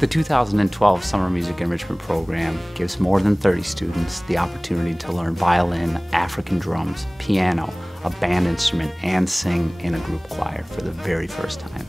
The 2012 Summer Music Enrichment Program gives more than 30 students the opportunity to learn violin, African drums, piano, a band instrument, and sing in a group choir for the very first time.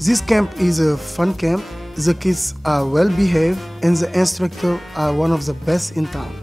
This camp is a fun camp. The kids are well behaved and the instructors are one of the best in town.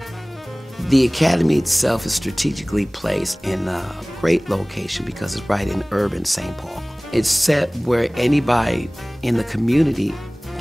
The academy itself is strategically placed in a great location because it's right in urban St. Paul. It's set where anybody in the community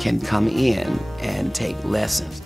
can come in and take lessons.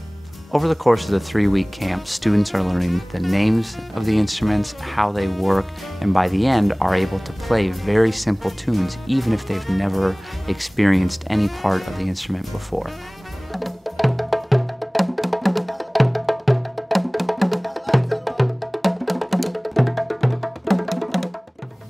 Over the course of the three-week camp, students are learning the names of the instruments, how they work, and by the end are able to play very simple tunes even if they've never experienced any part of the instrument before.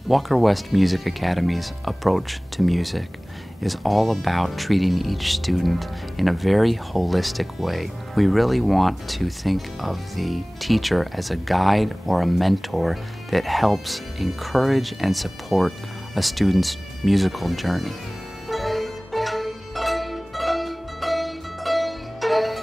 Walker West Music Academy's approach to music is all about treating each student in a very holistic way. We really want to think of the teacher as a guide or a mentor that helps encourage and support a student's musical journey.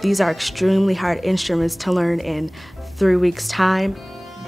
These are extremely hard instruments to learn in three weeks' time.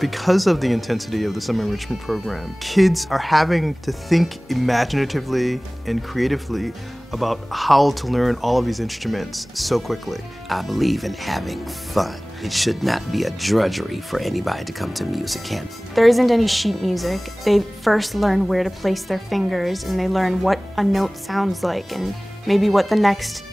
Because of the intensity of the summer enrichment program, kids are having to think imaginatively and creatively about how to learn all of these instruments so quickly. I believe in having fun. It should not be a drudgery for anybody to come to music camp. There isn't any sheet music. They first learn where to place their fingers and they learn what a note sounds like and maybe what the next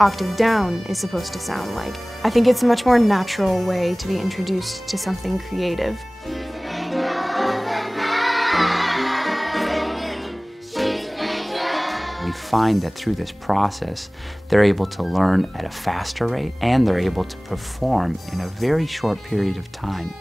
octave down is supposed to sound like. I think it's a much more natural way to be introduced to something creative. We find that through this process, they're able to learn at a faster rate and they're able to perform in a very short period of time.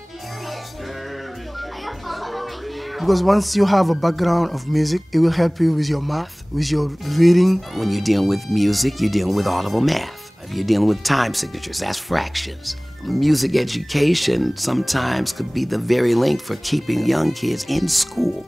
Because once you have a background of music, it will help you with your math, with your reading. When you're dealing with music, you're dealing with audible math. If you're dealing with time signatures, that's fractions. Music education sometimes could be the very link for keeping young kids in school.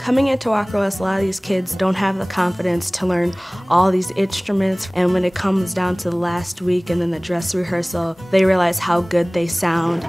Coming into Walker West, a lot of these kids don't have the confidence to learn all these instruments, and when it comes down to the last week and then the dress rehearsal, they realize how good they sound.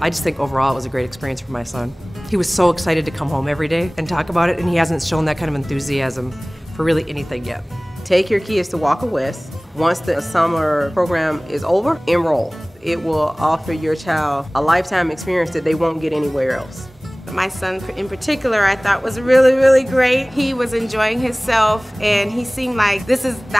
I just think overall it was a great experience for my son. He was so excited to come home every day and talk about it, and he hasn't shown that kind of enthusiasm for really anything yet. Take your kids to Walker West. Once the summer program is over, enroll it will offer your child a lifetime experience that they won't get anywhere else. My son in particular I thought was really, really great. He was enjoying himself and he seemed like this is the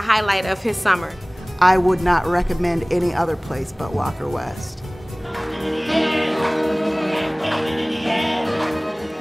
highlight of his summer. I would not recommend any other place but Walker West.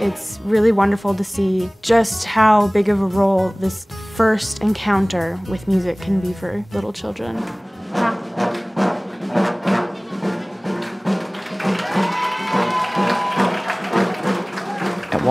It's really wonderful to see just how big of a role this first encounter with music can be for little children.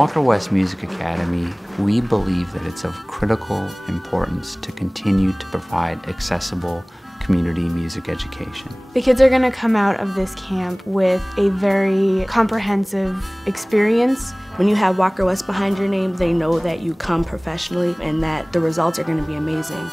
Walker West Music Academy, we believe that it's of critical importance to continue to provide accessible community music education. The kids are going to come out of this camp with a very comprehensive experience. When you have Walker West behind your name, they know that you come professionally and that the results are going to be amazing.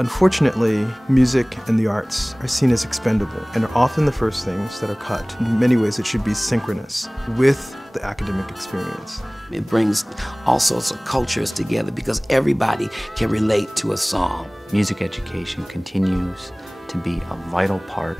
Unfortunately, music and the arts are seen as expendable and are often the first things that are cut. In many ways, it should be synchronous with the academic experience. It brings all sorts of cultures together because everybody can relate to a song. Music education continues to be a vital part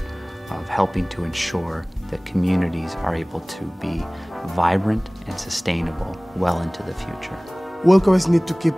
of helping to ensure that communities are able to be vibrant and sustainable well into the future. Walker West need to keep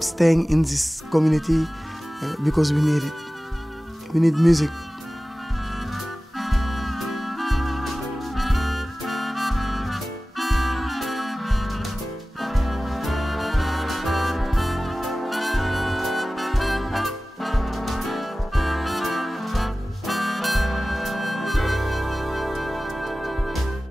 staying in this community uh, because we need it. We need music